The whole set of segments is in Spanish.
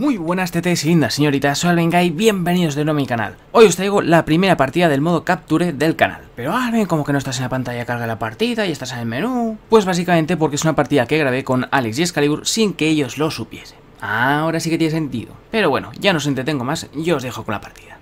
Muy buenas tetes y lindas señoritas, soy y bienvenidos de nuevo a mi canal. Hoy os traigo la primera partida del modo Capture del canal. Pero Alvin, como que no estás en la pantalla carga la partida y estás en el menú. Pues básicamente porque es una partida que grabé con Alex y Excalibur sin que ellos lo supiesen. Ahora sí que tiene sentido. Pero bueno, ya no os entretengo más, yo os dejo con la partida.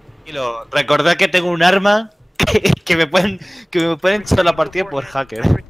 Recordad que tengo un arma que, que me pueden que me pueden echar la partida por hacker.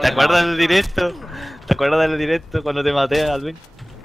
¿Te acuerdas del directo? ¿Te acuerdas del directo cuando te maté, Alvin?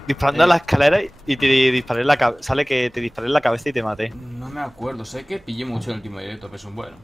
Disparando a la escalera y te disparé en la cabeza. Sale que te disparé en la cabeza y te maté. No me acuerdo, sé que pillé mucho en el último directo, pero es un bueno.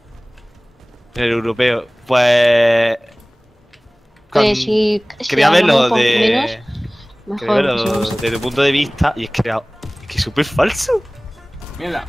El europeo. Pues. Pues si, quería verlo de. Menos, quería verlo desde tu punto de vista y es que era. Es que es súper falso. Mierda.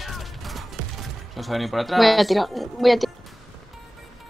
Vamos a venir por atrás. Voy a tirar. Voy a tirar.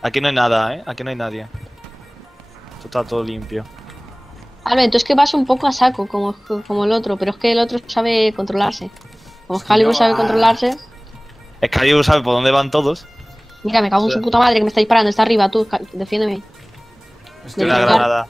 Aquí no hay nada, eh. Aquí no hay nadie. Esto está todo limpio. Albert, tú es que vas un poco a saco como, como el otro, pero es que el otro sabe controlarse. Como Excalibur No, sabe controlarse. Excalibur sabe por dónde van todos. Mira, me cago en su puta madre que me está disparando. Está arriba, tú, defiéndeme. Es que De Una granada.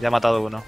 Ya ha matado uno.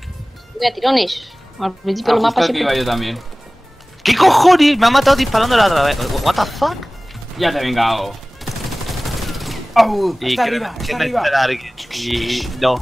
Voy a tirones. Al principio Ah, los justo mapas aquí iba siempre. yo también. ¿Qué cojones? Me ha matado disparándole otra vez. What the fuck? Ya te he vengado. Y está creo arriba, que está no arriba. esperar Y no,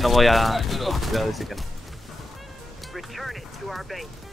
no voy a. voy a decir que no.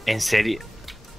¿En serio?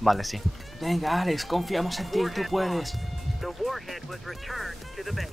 Vale, sí. Venga, Alex, confiamos en ti, tú puedes. The warhead was returned to the base.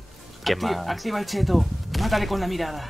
¿Qué Activa, más? activa el cheto. Mátale con la mirada.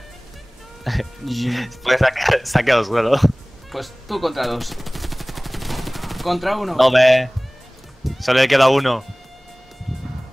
Pues saca, saca suelo. Pues tú contra dos. Contra uno. No ve. Solo le queda uno.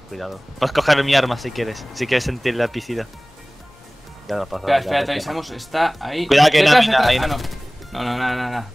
Cuidado. Puedes coger mi arma si quieres. Si quieres sentir la piscina. Ya lo ha pasado. espera, espera, te avisamos. Está ahí. Cuidado que no, Detrás, mira, detrás. ahí Ah, no. no. No, no, nada, nada, nada.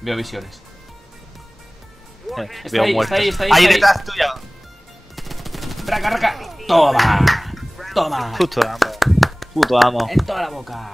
Veo visiones. quemado. Está Veo ahí, está ahí, está ahí, Ahí está ahí. detrás tuya. Raca, raca. Toma. Toma. Puto amo. Puto amo. En toda la boca.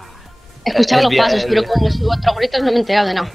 He escuchado Es los pasos, pero con los vuestros gritos no me he enterado de nada.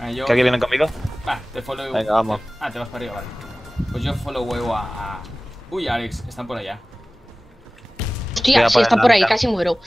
Ah, yo... ¿Que aquí vienen conmigo? Va, te follow. Venga, vamos. Ah, te vas para arriba, vale. Pues yo follow huevo a. a- Uy, Alex, están por allá. Hostia, sí, está por ahí, casi muero.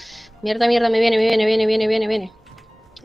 Mierda, mierda, me viene, me viene, viene, viene, viene, viene.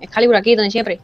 Excalibur aquí, donde siempre.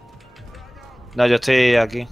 No, yo estoy aquí.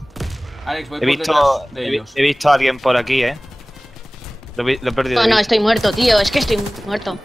Alex, voy He por visto, de he, vi- ellos. he visto a alguien por aquí, eh. Lo, he perdido. No, de no, vista. estoy muerto, tío. Es que estoy muerto.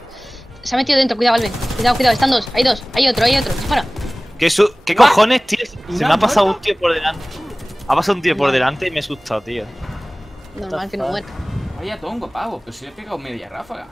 Se ha metido dentro, cuidado, Alben. Cuidado, cuidado, están dos. Hay dos, hay otro, hay otro. Dispara. ¿Qué, su- ¿Qué What? cojones, tío? Se ¿Y me no ha pasado muerto? un tío por delante. Ha pasado un tío por No. delante y me he asustado, tío. Normal que no muera. Vaya tongo, pavo, pero si le he pegado media ráfaga.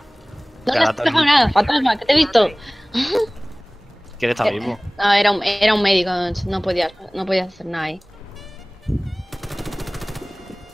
No le has tío. nada, fantasma, que te he visto. ¿Quién está vivo? No, era un, era un médico, no podía, no podía hacer nada ahí.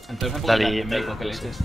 Entonces me Dale, el médico que leches.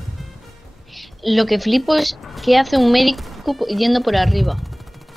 Lo que flipo es que hace un médico yendo por arriba.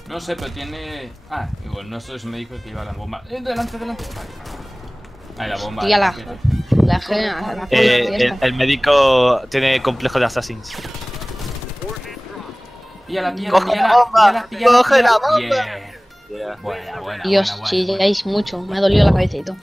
No sé, pero tiene. Ah, igual, no eso es un médico que lleva la bomba. Eh, delante, delante. Vale. Ahí la bomba. Tía, la- que- La gente, la, la Eh, la- el, el médico tiene complejo de Assassins. Píllala, píllala, Coge la bomba, píllala, coge la bomba. Yeah. Buena, buena. Dios, buena, buena, chilláis mucho, me ha dolido la cabeza y todo.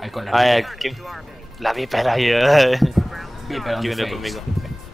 Ahí con la. A ver, Return ¿quién- it to our base. La vípera ahí, eh. Round Sí, start. pero on ¿Quién the viene face. conmigo?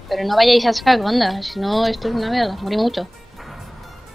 Pero no vayáis a sacar, anda, si no esto es una mierda, morí mucho.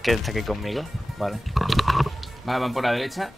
¿Quién está aquí conmigo? Vale. Vale, van por la derecha.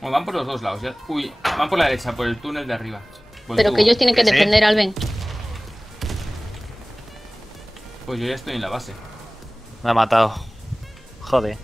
Bueno, van por los dos lados. ya. Uy, van por la derecha, por el túnel de arriba. Pero que ellos tienen que ¿Que sí? defender al Ben. Pues yo ya estoy en la base. Me ha matado. Joder.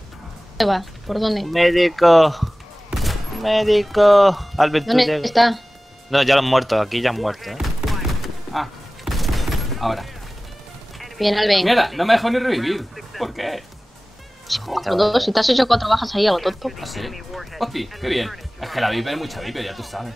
¿Dónde va? ¿Por dónde? Médico. Médico. Albert, tú ¿Dónde llegas. está? No, ya lo han muerto. Aquí ya han muerto, eh. Ah. Ahora. Bien, al Ben. Mierda, no me dejó ni revivir. ¿Por qué? Cuatro, dos, si te has hecho cuatro bajas ahí a lo tonto. Ah, sí. Hostia, qué bien. Es que la Viper es mucha Viper, ya tú sabes.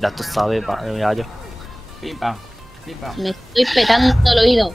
Ya tú sabes, pa- ya yo. Pim pam. Pim pam. Me estoy petando el oído.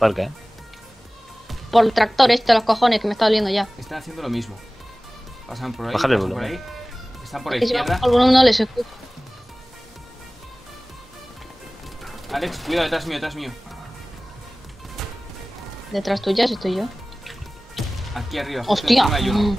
¿Por qué? Por el tractor este, los cojones, que me está doliendo ya. Están haciendo lo mismo. Pasan por ahí. Bájale el por volumen. ahí. Están por la Que si izquierda. bajo el volumen no les escucho. Alex, cuidado detrás mío, detrás mío. Detrás tuyas estoy yo. Aquí arriba. ¡Hostia! encima hay uno. Mm.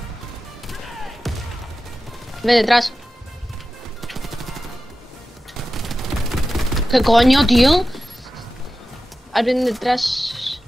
Ve detrás. ¿Qué coño, tío? Alguien detrás.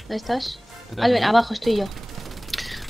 ¿Dónde estás? Mío. abajo estoy yo.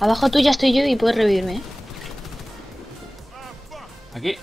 Abajo tuya estoy yo y puedes revivirme, ¿eh? Aquí.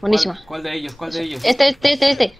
Buenísima. ¿Cuál, cuál de ellos? ¿Cuál de ellos? Este, este, este, este.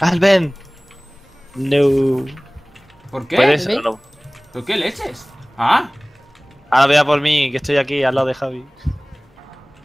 Alben. No. ¿Por qué? ¿Puedes qué leches? Ah. Ahora vea por mí, que estoy aquí al lado de Javi.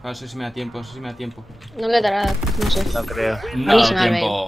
No sé si me da tiempo, no sé si me da tiempo. No le dará, no sé. No creo. No da tiempo.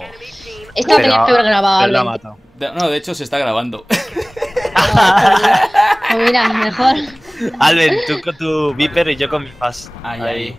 Esta Pero- tenía que haber grabado, pero la ha Alben. matado. De- no, de hecho se está grabando. Pues mira, mejor. Alben, tú con tu Viper y yo con mi Fast. Ahí, ahí.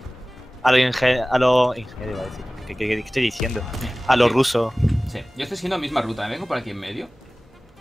A lo inge... A lo ingeniero iba a decir. ¿Qué, qué- qué estoy diciendo? A lo ruso. Sí, yo estoy siguiendo la misma ruta. Me vengo por aquí en medio.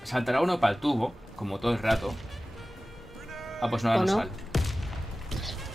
Saltará uno para el tubo, como todo el rato. Ah, pues no, ¿O ahora no no? sale.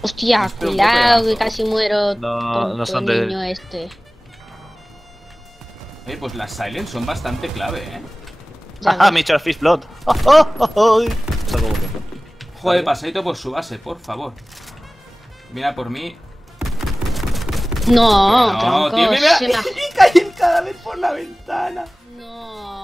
Hostia, cuidado, que casi muero. No, no son de- niño este. Oye, pues las silents son bastante clave, ¿eh? Ajá, ves. me he hecho el Fish Blood. Oh, oh, oh, oh. Joder, pasadito por su base, por favor. Mira por mí. No, tronco, tío, mira, se caí cada vez por la ventana. No.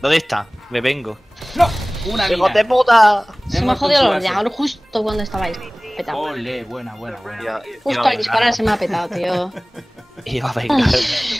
¿Dónde está? Me vengo. ¡No! Una ¡Hijo de puta! Se me ha jodido base. ordenador justo cuando estabais petado. Ole, buena, buena, buena. Justo al disparar se me ha petado, tío. Iba a vengar.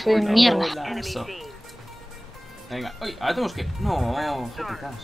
Qué mierda. Team. Venga, oye, ahora tenemos que. No, jopicas.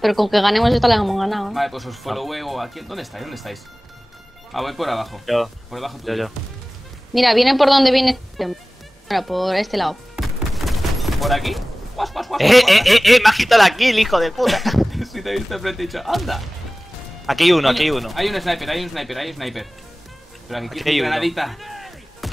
Pero con que ganemos esto le hemos ganado. ¿eh? Vale, pues os followeo aquí. ¿Dónde estáis? ¿Dónde estáis? Ah, voy por abajo. Yo, Por debajo yo, tuyo. yo. Mira, vienen por donde viene. Mira, por este lado. ¿Por aquí? Guas, guas, guas, ¡Eh, eh, eh, eh! ¡Me ha quitado la kill, hijo de puta! Si te he visto enfrente he dicho, anda. Aquí hay uno, aquí hay uno. Hay un sniper, hay un sniper, hay un sniper. Pero aquí, Aquí hay uno. granadita.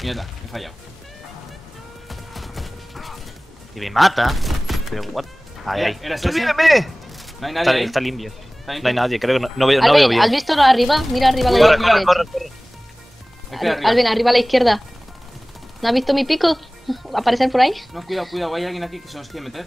Mierda, he fallado. Y me mata. Pero, what? Ahí, Mira, ahí. ¿eras ese? ¡Mírame! No hay nadie Está, ahí. está limpio. ¿Está No hay nadie, creo que no, no veo, no Alben, veo bien. ¿has visto arriba? Mira arriba a la Corre, Corre, corre, corre, corre. Aquí arriba. Alben, arriba a la izquierda. ¿No has visto mi pico? ¿Va a aparecer por ahí? No, cuidado, cuidado, hay alguien aquí que se nos quiere meter.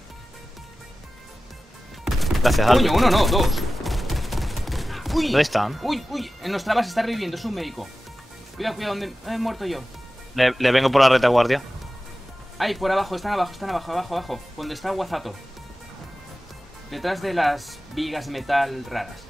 Gracias, Coño, Alben. uno no, dos. Uy, ¿Dónde están? uy, uy, en nuestra base está reviviendo, es un médico. Cuidado, cuidado, donde he muerto yo. Le, le vengo por la retaguardia. Ahí, por abajo, están abajo, están abajo, abajo, abajo. Donde está Wazato. Detrás de las vigas de metal raras.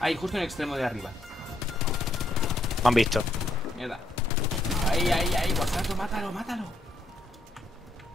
Ahí, justo en el extremo de arriba. Me han visto. Mierda. Ahí, ahí, ahí, Wazato, mátalo, mátalo.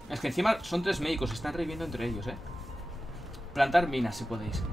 Es que encima son tres médicos, están reviviendo entre ellos, eh. Plantar minas si podéis.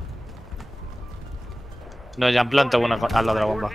No, ya han plantado una al lado de la bomba.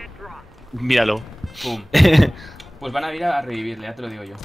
Míralo. Pum. Pues van a ir a revivirle, ya te lo digo yo.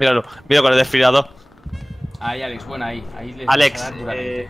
Míralo. Mira con el desfilador. Ahí, Alex, buena ahí. Ahí les Alex, a eh,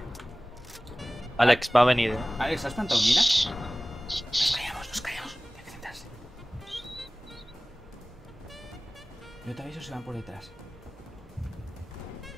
Alex, va a venir, eh. Alex, ¿has plantado mina? Yo te aviso si van por detrás.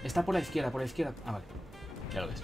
Está por la izquierda, por la izquierda. Ah, vale. Ya lo ves.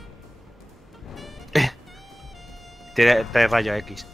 Tiene tiene rayo X.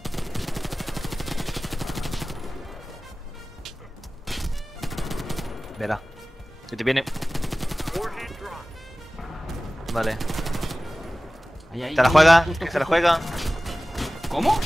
Verá. Si te viene. Vale. Ahí, ahí, ¿Te la juega? justo, ¿Que se la juega? ¿Cómo?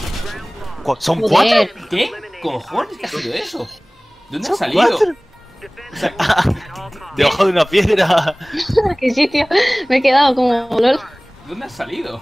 Cu- ¿Son Joder. cuatro? ¿Qué? ¿Cojones? ¿Qué ha sido eso? ¿De dónde ha ¿Son salido? cuatro? Debajo de una piedra. ¿Qué sitio? Me he quedado como lol. ¿De dónde ha salido?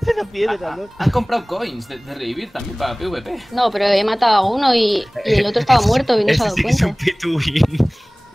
De una piedra, ¿no? Han comprado coins de, de revivir también para PvP. No, pero he matado a uno y, y el otro estaba muerto y no se ha dado cuenta.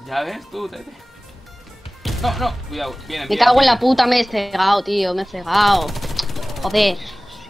Ya ves tú, tete. No, no, cuidado. Vienen, Me cago en la puta, me he cegado, tío, me he cegado. Joder.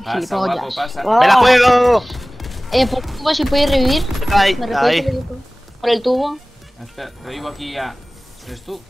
Pasa, guapo, pasa. Oh. ¡Me la juego! Eh, por favor, si puedes revivir. ¿Me el tubo? Por el tubo. Espera, revivo aquí a. ¿Eres tú?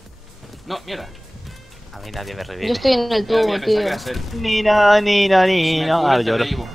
No, mierda. A mí nadie me Yo revive. estoy en el tubo, mira, tío. eras él. Nina, nina, Me nina. cubres, Ah, revivo.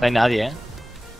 No hay nadie, eh.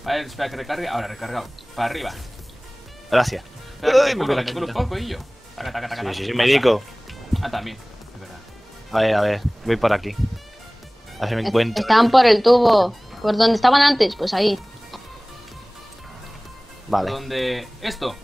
Vale, espera que recargue. Ahora, recargado. Para arriba. Gracias. Espera, Ay, me curo, curo un poco y yo. Taca, taca, taca, Sí, taca. sí, sí, médico. Ah, también. Es verdad. A ver, a ver. Voy por aquí. A ver si me encuentro. Estaban por el tubo. ¿Por donde estaban antes? Pues ahí. Vale. Donde. Esto.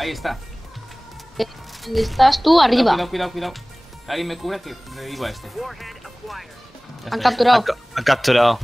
Ahí está. ¿Dónde estás tú? Arriba. Cuidado, cuidado, cuidado. Alguien me cubra que revivo a este. Ya Han capturado. Ha, ca- ha capturado.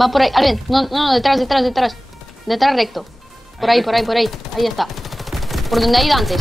Va por ahí. Alben, no, no, detrás, detrás, detrás. Detrás recto. Por ahí, por ahí, por ahí. Ahí está. Por donde ha ido antes.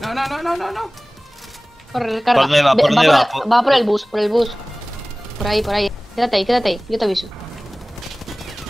No, no, no, no, no, no. Corre, recarga. ¿Por dónde va? ¿Por dónde va? por- va por el bus, por el bus. Por ahí, por ahí. Quédate ahí, quédate ahí. Yo te aviso.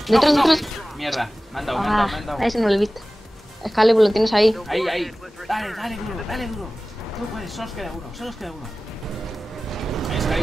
Detrás, No, no. detrás. Mierda, me han dado, me han dado, me Ah, han dado. a ese no lo he visto. Excalibur, lo tienes ahí. Ahí, ahí. Dale, dale duro, dale duro. Tú puedes, solo os queda uno, solo os queda uno. Ahí está, ahí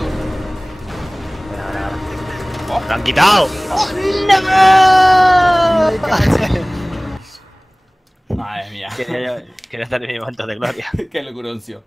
¡Lo han quitado! Madre mía. Quería, quería estar en mi momento de gloria. Qué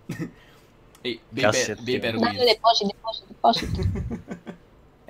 Casi, Viper, tío. Viper Dale wins. deposit, deposit, deposit.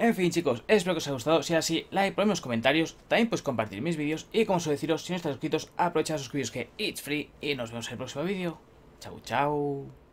En fin, chicos, espero que os haya gustado. Si es así, like, ponedme los comentarios. También podéis compartir mis vídeos. Y como suelo deciros, si no estáis suscritos, aprovechad suscribiros que it's free. Y nos vemos en el próximo vídeo. Chau, chau.